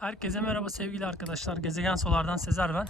Herkese merhaba sevgili arkadaşlar. Gezegen Solar'dan Sezer ben.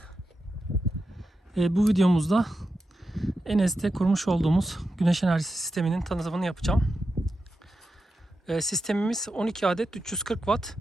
Ee, bu videomuzda Enes'te kurmuş olduğumuz güneş enerjisi sisteminin tanıtımını yapacağım. Ee, sistemimiz 12 adet 340 watt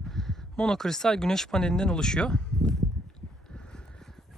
monokristal güneş panelinden oluşuyor.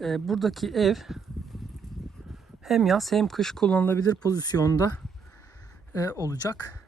Ee, buradaki ev hem yaz hem kış kullanılabilir pozisyonda e, olacak.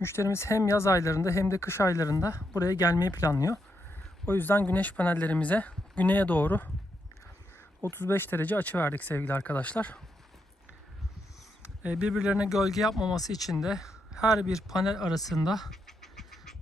Müşterimiz hem yaz aylarında hem de kış aylarında buraya gelmeyi planlıyor. O yüzden güneş panellerimize güneye doğru 35 derece açı verdik sevgili arkadaşlar. Ee, Birbirlerine gölge yapmaması için de her bir panel arasında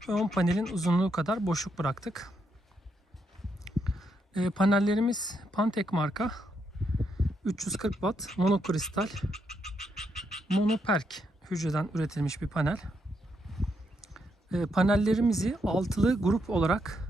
ön panelin uzunluğu kadar boşluk bıraktık. Ee, Panellerimiz Pantek marka 340 watt monokristal monoperk hücreden üretilmiş bir panel. E, panellerimizi altılı grup olarak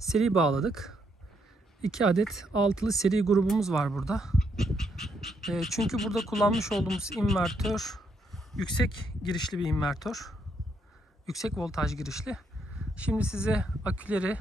seri bağladık. 2 adet altılı seri grubumuz var burada. E, çünkü burada kullanmış olduğumuz invertör yüksek girişli bir invertör. Yüksek voltaj girişli. Şimdi size aküleri,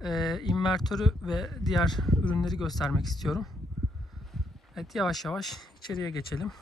e, invertörü ve diğer ürünleri göstermek istiyorum. Evet yavaş yavaş içeriye geçelim.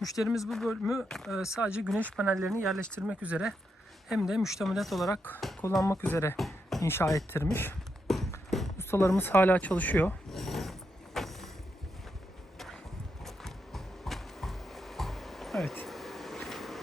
Müşterimiz bu bölümü e, sadece güneş panellerini yerleştirmek üzere hem de müştemilat olarak kullanmak üzere inşa ettirmiş. Ustalarımız hala çalışıyor. Evet.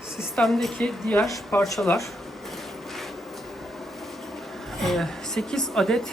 Sistemdeki diğer parçalar 8 adet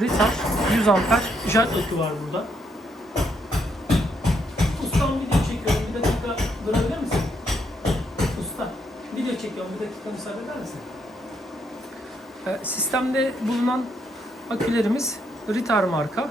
Ritar 100 amper jet akü var burada. Çekiyorum. Bir dakika müsaade eder misin? Ee, sistemde bulunan akülerimiz Ritar marka.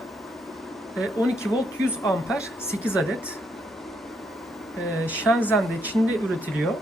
Ee, 12 volt 100 amper 8 adet. Ee, Shenzhen'de Çin'de üretiliyor.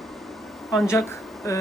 Ancak e,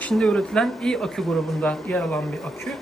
Çin'de üretilen i akü grubunda yer alan bir akü.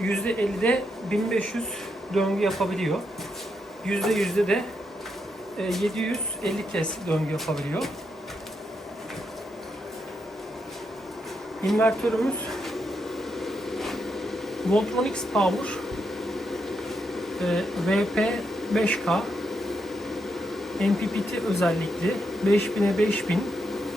%50'de 1500 döngü yapabiliyor. %100'de de e, 750 kez döngü yapabiliyor. İnvertörümüz Voltronics Power e, VP5K MPPT özellikli 5000'e 5000 e,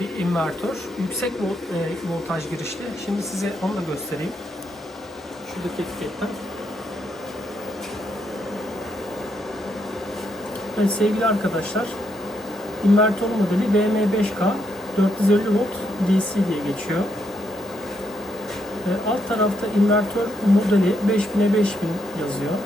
bir invertör. Yüksek volt, e, voltaj girişli. Şimdi size onu da göstereyim. Şuradaki etiketten. Evet sevgili arkadaşlar, invertör modeli VM5K 450 volt DC diye geçiyor. E, alt tarafta invertör modeli 5000'e 5000 yazıyor.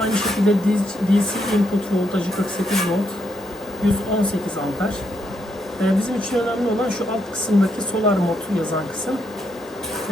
Aynı şekilde DC input voltajı 48 volt 118 amper. E, bizim için önemli olan şu alt kısımdaki solar mod yazan kısım.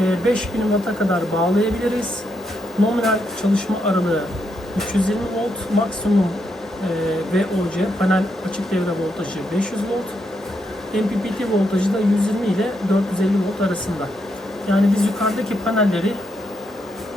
E, 5000 watt'a kadar bağlayabiliriz. Nominal çalışma aralığı 320 volt, maksimum e, VOC panel açık devre voltajı 500 volt. MPPT voltajı da 120 ile 450 volt arasında. Yani biz yukarıdaki panelleri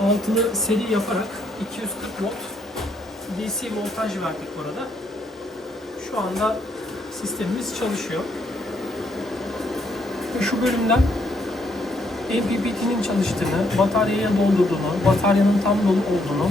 altılı seri yaparak 240 volt DC voltaj verdik burada. Şu anda sistemimiz çalışıyor. Ve şu bölümden MPPT'nin çalıştığını, bataryaya doldurduğunu, bataryanın tam dolu olduğunu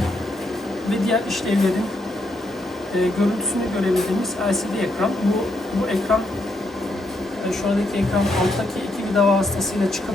ve diğer işlevlerin e, görüntüsünü görebildiğimiz LCD ekran. Bu, bu ekran şu andaki ekran alttaki iki vida vasıtasıyla çıkıp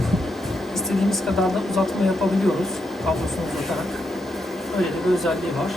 istediğimiz kadar da uzatma yapabiliyoruz kablosunu uzatarak. Öyle de bir özelliği var.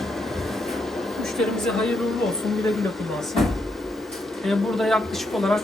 Müşterimize hayırlı uğurlu olsun, güle güle kullansın. E, burada yaklaşık olarak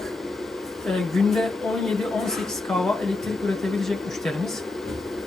e, günde 17-18 kahva elektrik üretebilecek müşterimiz.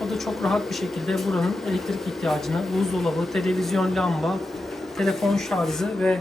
O da çok rahat bir şekilde buranın elektrik ihtiyacını, buzdolabı, televizyon, lamba, telefon şarjı ve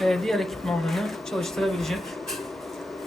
e, diğer ekipmanlarını çalıştırabilecek.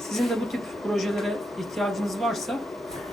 Sizin de bu tip projelere ihtiyacınız varsa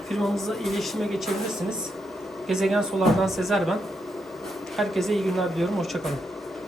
firmamızla iletişime geçebilirsiniz. Gezegen Solar'dan Sezer ben. Herkese iyi günler diliyorum. Hoşçakalın.